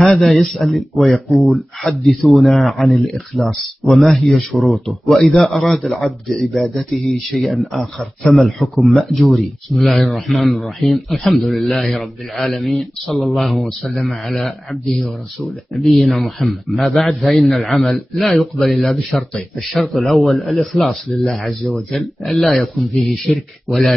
هذا يسأل ويقول حدثونا عن الإخلاص وما هي شروطه وإذا أراد العبد بعبادته شيئا آخر فما الحكم مأجوري؟ بسم الله الرحمن الرحيم. الحمد لله رب العالمين. صلى الله وسلم على عبده ورسوله. نبينا محمد. ما بعد فإن العمل لا يقبل إلا بشرطين. الشرط الأول الإخلاص لله عز وجل. أن لا يكون فيه شرك ولا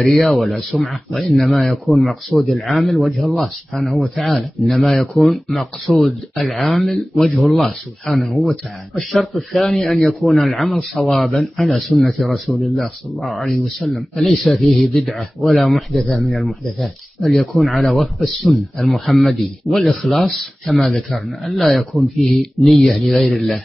رياء ولا سمعة. وإنما يكون مقصود العامل وجه الله سبحانه وتعالى. إنما يكون مقصود العامل وجه الله سبحانه وتعالى. والشرط الثاني أن يكون العمل صوابا على سنة رسول الله صلى الله عليه وسلم فليس فيه بدعة ولا محدثة من المحدثات. بل يكون على وفق السنة المحمدية. والإخلاص كما ذكرنا أن لا يكون فيه نية لغير الله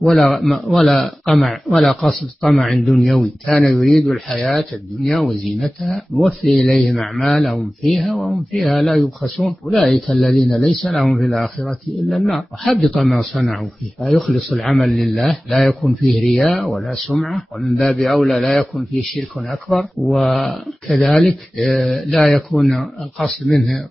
ولا ولا طمع ولا قصد طمع دنيوي. كان يريد الحياة الدنيا وزينتها نوفي إليهم أعمالهم فيها وهم فيها لا يبخسون. أولئك الذين ليس لهم في الآخرة إلا النار. وحبط ما صنعوا فيه. فيخلص العمل لله لا يكون فيه رياء ولا سمعة. ومن باب أولى لا يكون فيه شرك أكبر. وكذلك آه، لا يكون القصد منه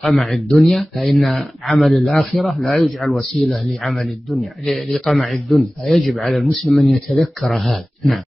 طمع الدنيا فإن عمل الآخرة لا يجعل وسيلة لعمل الدنيا لطمع الدنيا. فيجب على المسلم أن يتذكر هذا. نعم.